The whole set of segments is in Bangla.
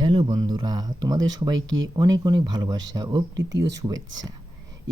হ্যালো বন্ধুরা, তোমাদের সবাইকে অনেক অনেক ভালোবাসা ও প্রীতি ও শুভেচ্ছা।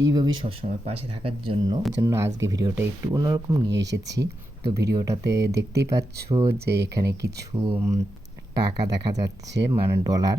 এইভাবেই সবসময় পাশে থাকার জন্য জন্য আজকে ভিডিওটা একটু অন্যরকম নিয়ে এসেছি। তো ভিডিওটাতে দেখতেই পাচ্ছ যে এখানে কিছু টাকা দেখা যাচ্ছে মানে ডলার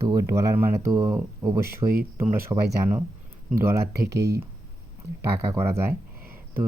তো ডলার মানে তো অবশ্যই তোমরা সবাই জানো ডলার থেকেই টাকা করা যায়। তো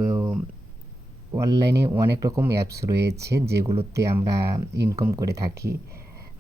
অনলাইনে অনেক রকম অ্যাপস রয়েছে যেগুলোতে আমরা ইনকাম করে থাকি।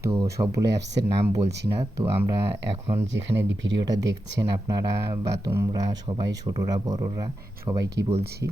তো সবগুলো অ্যাপসের নাম বলছি না। তো আমরা এখন যেখানে ভিডিওটা দেখছেন আপনারা বা তোমরা সবাই ছোটরা, বড়রা সবাইকে বলছি?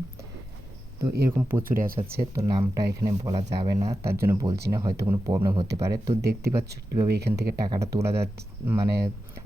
তো এরকম প্রচুর অ্যাপস আছে, তো নামটা এখানে বলা যাবে না, তার জন্য বলছি না, হয়তো কোনো প্রবলেম হতে পারে। তো দেখতে পাচ্ছ কীভাবে এখান থেকে টাকাটা তোলা যাচ্ছে মানে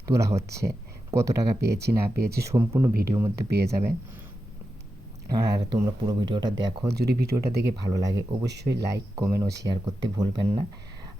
তোলা হচ্ছে। কত টাকা পেয়েছি, না পেয়েছি, সম্পূর্ণ ভিডিওর মধ্যে পেয়ে যাবে। আর তোমরা পুরো ভিডিওটা দেখো। যদি ভিডিওটা দেখে ভালো লাগে, অবশ্যই লাইক কমেন্ট ও শেয়ার করতে ভুলবেন না।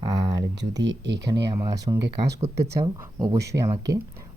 আর যদি এখানে আমার সঙ্গে কাজ করতে চাও, অবশ্যই আমাকে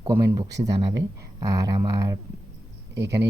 কমেন্ট বক্সে জানাবে। আর আমার এখানে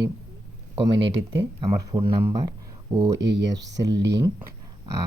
কমিউনিটিতে আমার ফোন নাম্বার ও এই অ্যাপসের লিঙ্ক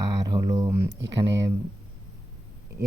আর হলো এখানে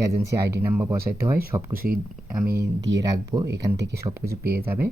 এজেন্সি আইডি নাম্বার বসাইতে হয় সব কিছুই আমি দিয়ে রাখব। এখান থেকে সব কিছু পেয়ে যাবে।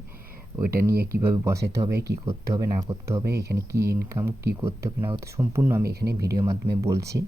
ওইটা নিয়ে কীভাবে বসাইতে হবে, কি করতে হবে, না করতে হবে, এখানে কি ইনকাম কি করতে হবে, না করতে সম্পূর্ণ আমি এখানে ভিডিওর মাধ্যমে বলছি।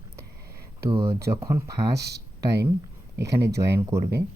তো যখন ফার্স্ট টাইম এখানে জয়েন করবে,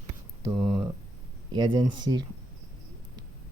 তো এজেন্সির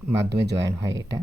মাধ্যমে জয়েন হয় এটা।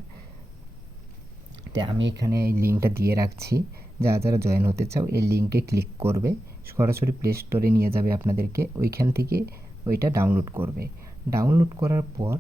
তো আমি এখানে এই লিঙ্কটা দিয়ে রাখছি। যারা যারা জয়েন হতে চাও, এই লিঙ্কে ক্লিক করবে। সরাসরি প্লে স্টোরে নিয়ে যাবে আপনাদেরকে। ওইখান থেকে ওইটা ডাউনলোড করবে। ডাউনলোড করার পর,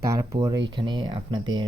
তারপর এখানে আপনাদের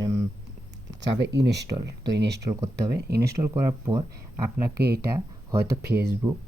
চাবে ইনস্টল তো ইনস্টল করতে হবে। ইনস্টল করার পর আপনাকে এটা হয়তো ফেসবুক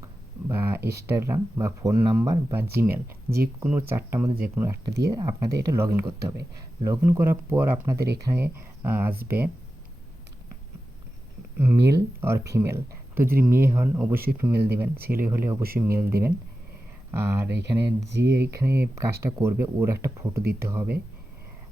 বা ইনস্টাগ্রাম বা ফোন নাম্বার বা জিমেল যে কোনো চারটার মধ্যে যে কোনো একটা দিয়ে আপনাদের এটা লগ ইন করতে হবে। লগ ইন করার পর আপনাদের এখানে আসবে মেল আর ফিমেল তো যদি মেয়ে হন, অবশ্যই ফিমেল দেবেন, ছেলে হলে অবশ্যই মেল দেবেন। আর এখানে যে এখানে কাজটা করবে, ওর একটা ফটো দিতে হবে।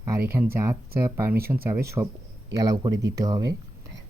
আর এখানে যা যা পারমিশন চাবে, সব অ্যালাউ করে দিতে হবে।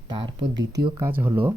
তারপর দ্বিতীয় কাজ হলো,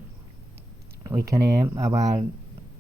ওইখানে আবার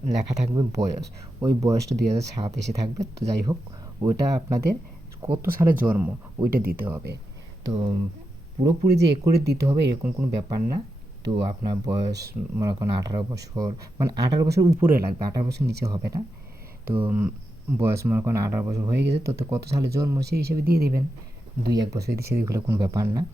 লেখা থাকবে বয়স। ওই বয়সটা দুই হাজার সাত এসে থাকবে। তো যাই হোক, ওইটা আপনাদের কত সালে জন্ম, ওইটা দিতে হবে। তো পুরোপুরি যে একরে দিতে হবে এরকম কোনো ব্যাপার না। তো আপনার বয়স মনে করেন আঠারো বছর মানে আঠারো বছর উপরে লাগবে, আঠারো বছর নিচে হবে না। তো বয়স মনে করেন আঠারো বছর হয়ে গেছে, তো কত সালে জন্ম সেই হিসেবে দিয়ে দিবেন। দুই এক বছর দিয়ে হলে কোনো ব্যাপার না।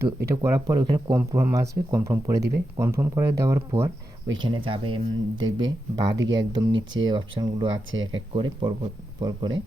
তো এটা করার পর ওইখানে কনফার্ম আসবে কনফার্ম করে দিবে। কনফার্ম করে দেওয়ার পর ওইখানে যাবে দেখবে। বাঁদিকে একদম নিচে অপশানগুলো আছে এক এক করে, পর পর- পর করে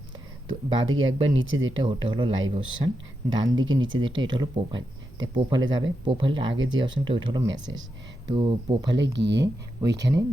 তো বাঁদিকে একবার নিচে যেটা, ওটা হলো লাইভ অপশান ডান দিকে নিচে যেটা, এটা হলো প্রোফাইল তো প্রোফাইলে যাবে। প্রোফাইলের আগে যে অপশানটা ওইটা হলো মেসেজ তো প্রোফাইলে গিয়ে ওইখানে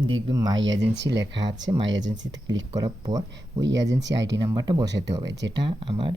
দেখবে মাই এজেন্সি লেখা আছে। মাই এজেন্সিতে ক্লিক করার পর ওই এজেন্সি আইডি নাম্বারটা বসাতে হবে, যেটা আমার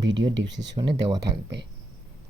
ভিডিও ডিসক্রিপশনে দেওয়া থাকবে।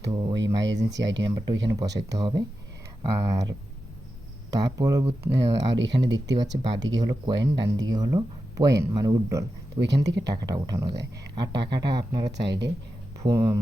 তো ওই মাই এজেন্সি আইডি নাম্বারটা ওইখানে বসাতে হবে। আর তার পরবর্তী আর এখানে দেখতে পাচ্ছে বাঁদিকে হলো কয়েন ডান দিকে হলো পয়েন্ট মানে উড্ডল তো ওইখান থেকে টাকাটা ওঠানো যায়। আর টাকাটা আপনারা চাইলে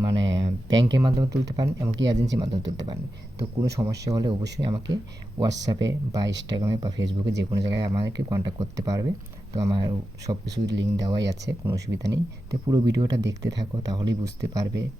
মানে ব্যাংকের মাধ্যমে তুলতে পারেন এমনকি এজেন্সির মাধ্যমে তুলতে পারেন। তো কোনো সমস্যা হলে অবশ্যই আমাকে হোয়াটসঅ্যাপে বা ইনস্টাগ্রামে বা ফেসবুকে যে কোনো জায়গায় আমাদেরকে কন্ট্যাক্ট করতে পারবে। তো আমার সব কিছু লিঙ্ক দেওয়াই আছে, কোনো অসুবিধা নেই। তো পুরো ভিডিওটা দেখতে থাকো, তাহলেই বুঝতে পারবে।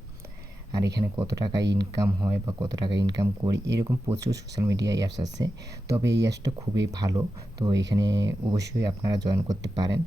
আর এখানে কত টাকা ইনকাম হয় বা কত টাকা ইনকাম করি, এরকম প্রচুর সোশ্যাল মিডিয়া অ্যাপস আছে। তবে এই অ্যাপসটা খুবই ভালো। তো এখানে অবশ্যই আপনারা জয়েন করতে পারেন।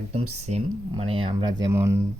একদম সেম মানে আমরা যেমন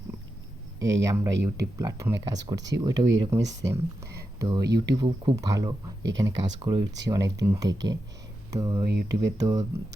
এই আমরা ইউটিউব প্ল্যাটফর্মে কাজ করছি, ওইটাও এরকমই সেম তো ইউটিউবও খুব ভালো। এখানে কাজ করছি অনেক দিন থেকে। তো ইউটিউবে তো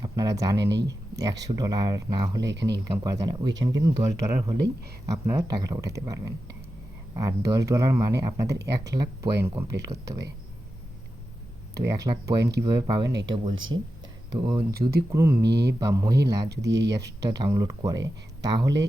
আপনারা জানেনই, একশো ডলার না হলে এখানে ইনকাম করা যায় না। ওইখানে কিন্তু দশ ডলার হলেই আপনারা টাকাটা উঠাতে পারবেন। আর দশ ডলার মানে আপনাদের এক লাখ পয়েন্ট কমপ্লিট করতে হবে। তো এক লাখ পয়েন্ট কীভাবে পাবেন এটা বলছি। তো যদি কোনো মেয়ে বা মহিলা যদি এই অ্যাপসটা ডাউনলোড করে, তাহলে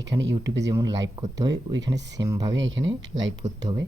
এখানে ইউটিউবে যেমন লাইভ করতে হয়, ওইখানে সেমভাবে এখানে লাইভ করতে হবে।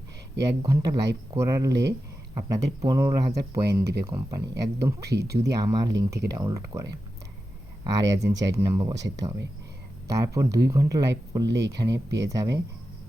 এক ঘণ্টা লাইভ করালে আপনাদের পনেরো হাজার পয়েন্ট দিবে কোম্পানি একদম ফ্রি যদি আমার লিঙ্ক থেকে ডাউনলোড করে। আর এজেন্সি আইডি নাম্বার বসাইতে হবে। তারপর দুই ঘণ্টা লাইভ করলে এখানে পেয়ে যাবে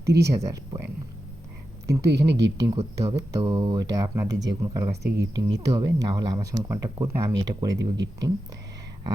তিরিশ হাজার পয়েন্ট। কিন্তু এখানে গিফটিং করতে হবে, তো এটা আপনাদের যে কোনো কারোর কাছ থেকে গিফটিং নিতে হবে, না হলে আমার সঙ্গে কন্ট্যাক্ট করবে আমি এটা করে দেবো গিফটিং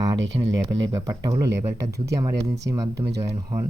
আর এখানে লেভেলের ব্যাপারটা হলো লেভেলটা যদি আমার এজেন্সির মাধ্যমে জয়েন হন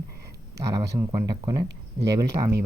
আর আমার সঙ্গে কন্ট্যাক্ট করেন লেভেলটা আমি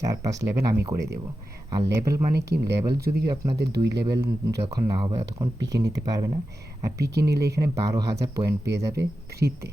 চার পাঁচ লেভেল আমি করে দেবো। আর লেভেল মানে কি? লেভেল যদি আপনাদের দুই লেভেল যখন না হবে, তখন পিকে নিতে পারবে না। আর পিকে নিলে এখানে বারো হাজার পয়েন্ট পেয়ে যাবে ফ্রিতে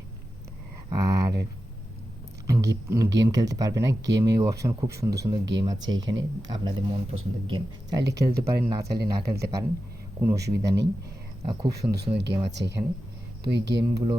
আর গেম খেলতে পারবে না। গেমে অপশন খুব সুন্দর সুন্দর গেম আছে এখানে। আপনাদের মন পছন্দের গেম চাইলে খেলতে পারেন, না চাইলে না খেলতে পারেন, কোনো অসুবিধা নেই। খুব সুন্দর সুন্দর গেম আছে এখানে। তো এই গেমগুলো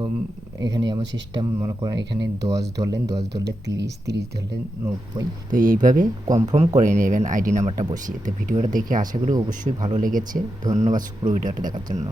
এখানে আমার সিস্টেম মনে করেন এখানে দশ ধরলেন, দশ ধরলে তিরিশ তিরিশ ধরলেন নব্বই। তো এইভাবে কনফার্ম করে নেবেন আইডি নাম্বারটা বসিয়ে। তো ভিডিওটা দেখে আশা করি অবশ্যই ভালো লেগেছে। ধন্যবাদ পুরো ভিডিওটা দেখার জন্য।